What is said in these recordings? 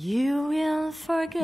You will forget.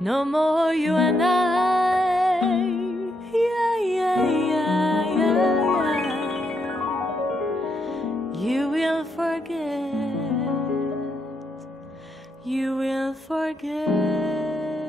No more you and I. Yeah, yeah, yeah, yeah, yeah. You will forget. You will forget.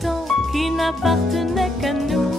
Temps qui n'appartenait qu'à nous.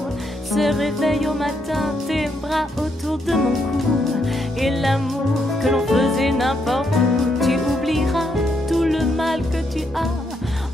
Ce réveil au matin, tes bras autour de mon cou et l'amour que l'on faisait n'importe où. Tu oublieras tout le mal que tu as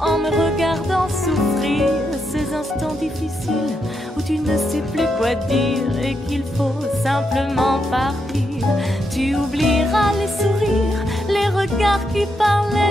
en me regardant souffrir ces instants difficiles où tu ne sais plus quoi dire et qu'il faut simplement partir. Tu oublieras les sourires, les regards qui parlaient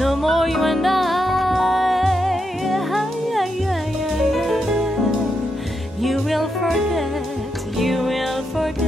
no more you and I. You will forget, you will forget.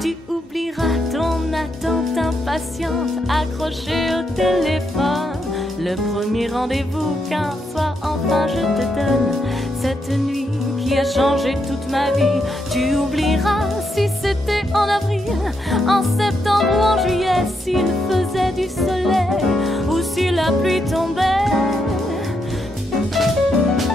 Tu oublieras ton attente impatiente accrochée au téléphone. Le premier rendez-vous qu'un soir enfin je te donne. Cette nuit qui a changé toute ma vie. Tu oublieras si c'était en avril, en septembre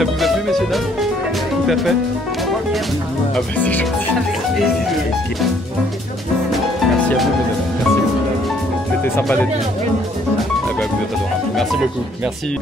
ça vous a plu, messieurs, dames Tout à fait Ah bah c'est gentil. Merci à vous, mesdames. Merci beaucoup. C'était sympa d'être venu. Ah bah vous êtes adorables. Merci beaucoup. Merci.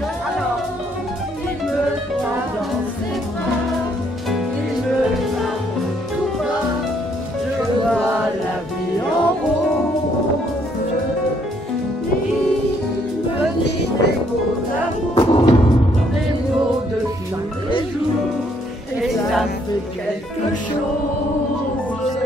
quelque chose.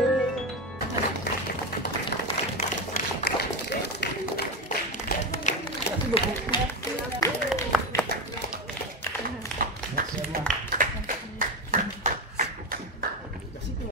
Merci beaucoup. Merci. Merci.